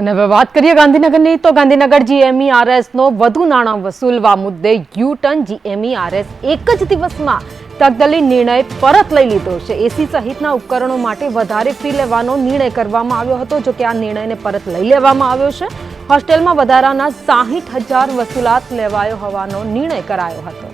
અને હવે વાત કરીએ ગાંધીનગરની, તો ગાંધીનગર જીએમઈઆરએસનો વધુ નાણાં વસૂલવા મુદ્દે યુ ટર્ન જીએમઈઆરએસ એક જ દિવસમાં તકદલી નિર્ણય પરત લઈ લીધો છે. એસી સહિતના ઉપકરણો માટે વધારે ફી લેવાનો નિર્ણય કરવામાં આવ્યો હતો, જો કે આ નિર્ણયને પરત લઈ લેવામાં આવ્યો છે. હોસ્ટેલમાં વધારાના સાહીઠ હજાર વસૂલાત લેવાયો હોવાનો નિર્ણય કરાયો હતો.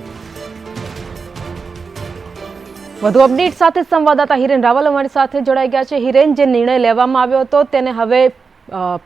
વધુ અપડેટ સાથે સંવાદદાતા હિરેન રાવલ અમારી સાથે જોડાઈ ગયા છે. હિરેન, જે નિર્ણય લેવામાં આવ્યો હતો, તેને હવે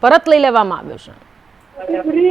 પરત લઈ લેવામાં આવ્યો છે.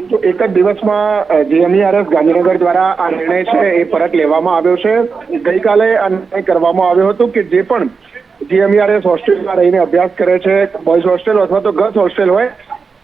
તો એક જ દિવસમાં જીએમઈઆરએસ ગાંધીનગર દ્વારા આ નિર્ણય છે એ પરત લેવામાં આવ્યો છે. ગઈકાલે આ નિર્ણય કરવામાં આવ્યો હતો કે જે પણ જીએમઈઆરએસ હોસ્ટેલમાં રહીને અભ્યાસ કરે છે, બોયઝ હોસ્ટેલ અથવા તો ગર્લ્સ હોસ્ટેલ હોય,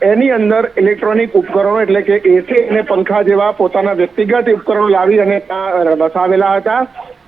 એની અંદર ઇલેક્ટ્રોનિક ઉપકરણો એટલે કે એસી અને પંખા જેવા પોતાના વ્યક્તિગત ઉપકરણો લાવી અને ત્યાં વસાવેલા હતા.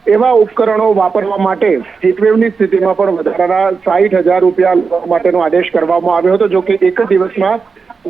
એવા ઉપકરણો વાપરવા માટે હીટવેવની સ્થિતિમાં પણ વધારાના સાહીઠ હજાર રૂપિયા માટેનો આદેશ કરવામાં આવ્યો હતો, જો કે એક જ દિવસમાં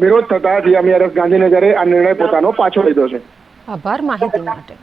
વિરોધ થતા જીએમઈઆરએસ ગાંધીનગરે આ નિર્ણય પોતાનો પાછો લીધો છે. આભાર માહિતી માટે.